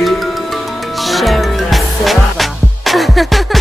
Sherry Silva.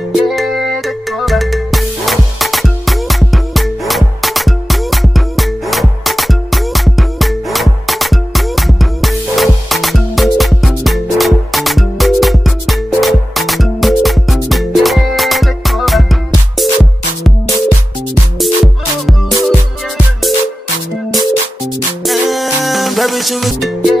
Baby, should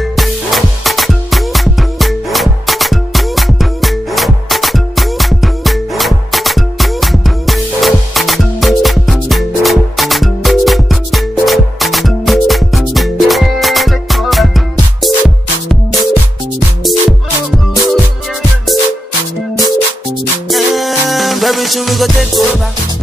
Baby, should we go take over?